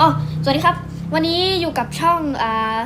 อ๋อสวัสดีครับ วันนี้อยู่กับช่องอ่า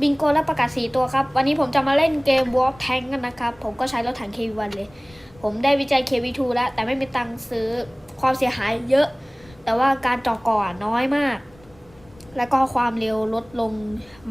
บิงโกและประกาศสีตัวครับ วันนี้ผมจะมาเล่นเกม War of Tank กันนะครับ ผมก็ใช้รถถัง KV1 เลย ผมได้วิจัย KV2 แล้ว แต่ไม่มีตังค์ซื้อความเสียหายเยอะ แต่ว่าการจาะก่อน้อยมาก แล้วก็ความเร็วลดลง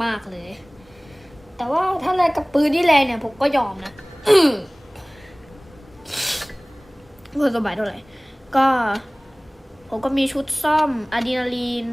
มากเลย แต่ว่าถ้าแลกกับปืนที่แรงเนี่ย ผมก็ยอมนะเพื่อสบายเท่าไหร่ก็ ผมก็มีชุดซ่อมอะดรีนาลีน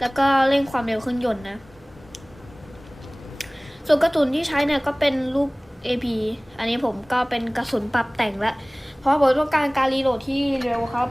แล้วก็เร่งความเร็วเครื่องยนต์นะ ส่วนกระสุนที่ใช้เนี่ยก็เป็นลูก AP อันนี้ผมก็เป็นกระสุนปรับแต่งแล้วเพราะผมต้องการการรีโหลดที่เร็วครับ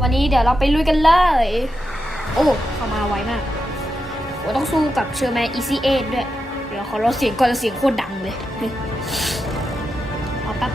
วันนี้เดี๋ยวเราไปลุยกันเลย โอ้ เข้ามาไวมากผมต้องสู้กับเชอร์แมนอีซีเอด้วย เดี๋ยวขอลดเสียงก่อนเสียงโคตรดังเลย เอาแป๊บ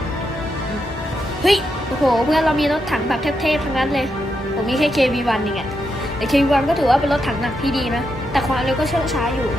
เฮ้ย โอ้โห เพื่อนเรามีรถถังแบบเทพๆทั้งนั้นเลย ผมมีแค่ KV1 เองอะแต่ KV1 ก็ถือว่าเป็นรถถังหนักที่ดีนะ แต่ความเร็วก็เชื่องช้าอยู่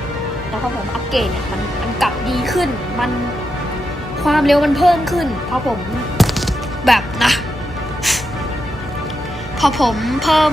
แต่พอผมอัปเกรดเนี่ยมันมันกลับดีขึ้น มันความเร็วมันเพิ่มขึ้นเพราะผมแบบนะ พอผมเพิ่ม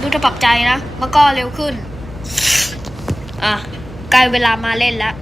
ดูจะปรับใจนะ มันก็เร็วขึ้น อะใกล้เวลามาเล่นแล้วอะ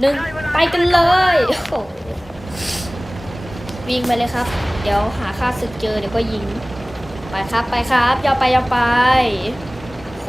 หนึ่งไปกันเลยโอ้ วิ่งไปเลยครับ เดี๋ยวหาค่าศึกเจอเดี๋ยวก็ยิง ไปครับไปครับยาวไปยาวไปโห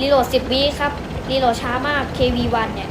รีโหลดสิบวิครับรีโหลดช้ามาก KV1 เนี่ย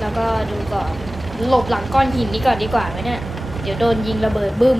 แล้วก็ดูก่อนหลบหลังก้อนหินนี้ก่อนดีกว่าไหมเนี่ย เดี๋ยวโดนยิงระเบิดบึ้ม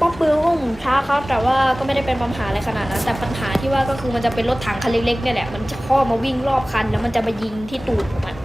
ป๊อปปื้มช้าครับ แต่ว่าก็ไม่ได้เป็นปัญหาอะไรขนาดนั้น แต่ปัญหาที่ว่าก็คือมันจะเป็นรถถังคันเล็กๆเนี่ยแหละ มันจะข้อมาวิ่งรอบคัน แล้วมันจะมายิงที่ตูดผมอะ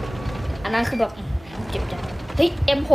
อันนั้นคือแบบเจ็บจัง เฮ้ย M6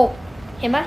เห็นปะ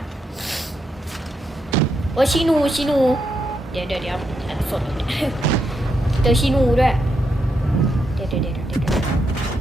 โอ้ชินูชินู เดี๋ยวเดี๋ยวเดี๋ยวอันสดเจอชินูด้วยเดี๋ยวเดี๋ยวเดี๋ยวเดี๋ยวเดี๋ยว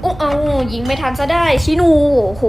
โอ้เอายิงไม่ทันซะได้ชินูโอ้โห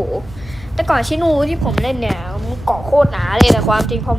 แต่ก่อนชินูที่ผมเล่นเนี่ยมันเกาะโคตรหนาเลยแต่ความจริงพอ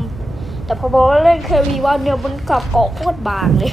แต่พอบอกว่าเล่นเควีว่าเนี่ยมันกลับเกาะโคตรบางเลย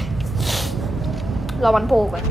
เรามันโผล่กัน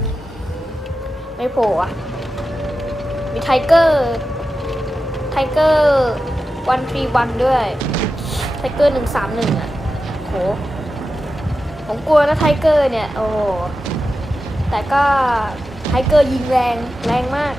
ไม่โผล่อะมีไทเกอร์ เกอร์วันฟรีวันด้วยไทเกอร์หนึ่งสามหนึ่งอะโหผมกลัวนะไทเกอร์เนี่ย โอ้แต่ก็ไทเกอร์ยิงแรงแรงมาก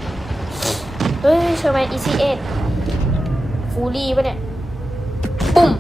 เฮ้ยเชอร์แมนอีซีเอ็ดฟูรี่ปะเนี่ยปุ้ม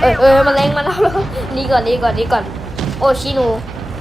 เออเออมันแรงมาแล้วแล้วนี่ก่อนนี่ก่อนนี่ก่อน โอ้ชินู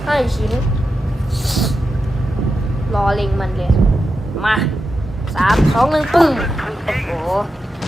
ให้ชินรอเล็งมันเลย มาสามสองหนึ่งปึ้ง โอ้โห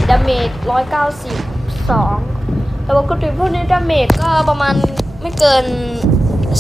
ดาเมจร้อยเก้าสิบสองแต่ปกติพวกนี้ดาเมจก็ประมาณไม่เกิน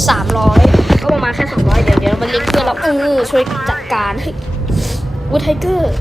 สามร้อยก็ประมาณแค่สองร้อยเดี๋ยวเดี๋ยวมันเล็งเพื่อนแล้วเออช่วยจัดการวูดไทเกอร์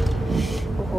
โอ้โห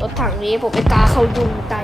รถถังนี้ผมไปกาเขายุงไต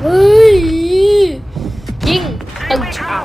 เฮ้ยยิงตึงเช้า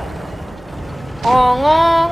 อ๋ององ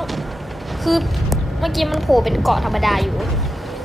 คือเมื่อกี้มันโผล่เป็นเกาะธรรมดาอยู่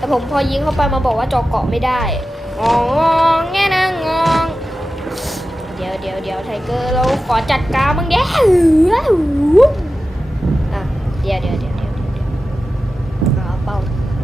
แต่ผมพอยิงเข้าไปมาบอกว่าจอเกาะไม่ได้งองงองแง่นะงองเดี๋ยวเดี๋ยวเดี๋ยวไทเกอร์เราขอจัดการมึงเดี๋ยวอะเดี๋ยวเดี๋ยวเดี๋ยวเดี๋ยวเดี๋ยวเอาเป่า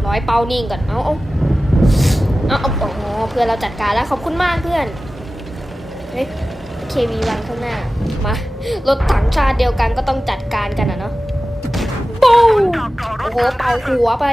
ร้อยเป่านิ่งก่อนเอาเอาเอาเอาอ๋อเพื่อนเราจัดการแล้วขอบคุณมากเพื่อนเฮ้ยเควีวันข้างหน้ามารถถังชาติเดียวกันก็ต้องจัดการกันนะเนาะปูโอ้โหเป่าหัวไป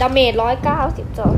ดาเมจร้อยเก้าสิบจอ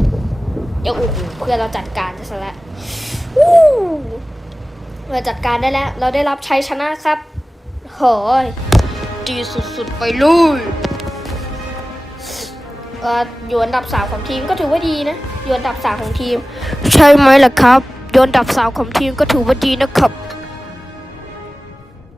เดี๋ยวโอ้โหเพื่อนเราจัดการจะซะแล้ววู้เราจัดการได้แล้ว เราได้รับชัยชนะครับเฮ้ยดีสุดๆ ไปเลยเอ่ออยู่อันดับสามของทีมก็ถือว่าดีนะอยู่อันดับสามของทีม ใช่ไหมล่ะครับอยู่อันดับสามของทีมก็ถือว่าดีนะครับ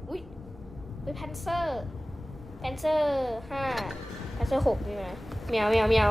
อุ้ยอุ้ยแพนเซอร์แพนเซอร์ห้า แพนเซอร์หกนี่นะแมวแมวแมว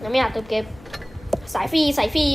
แล้วไม่อยากเติมเก็บ สายฟรีสายฟรี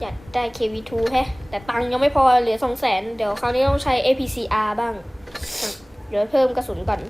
อยากได้ KV2 แฮะ แต่ตังค์ยังไม่พอเหลือสองแสนเดี๋ยวคราวนี้ต้องใช้ APCR บ้าง เดี๋ยวเพิ่มกระสุนก่อน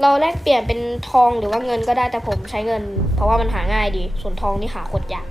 เราแลกเปลี่ยนเป็นทองหรือว่าเงินก็ได้แต่ผมใช้เงิน เพราะว่ามันหาง่ายดี ส่วนทองนี่หาโคตรยาก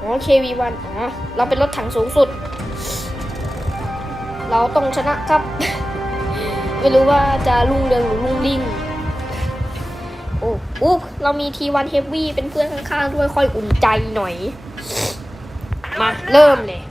อ๋อ KV1 อ๋อเราเป็นรถถังสูงสุด เราต้องชนะครับ ไม่รู้ว่าจะรุ่งเรืองหรือรุ่งริ่ง เรามี T1 Heavy เป็นเพื่อนข้างๆด้วยค่อยอุ่นใจหน่อย มาเริ่มเลย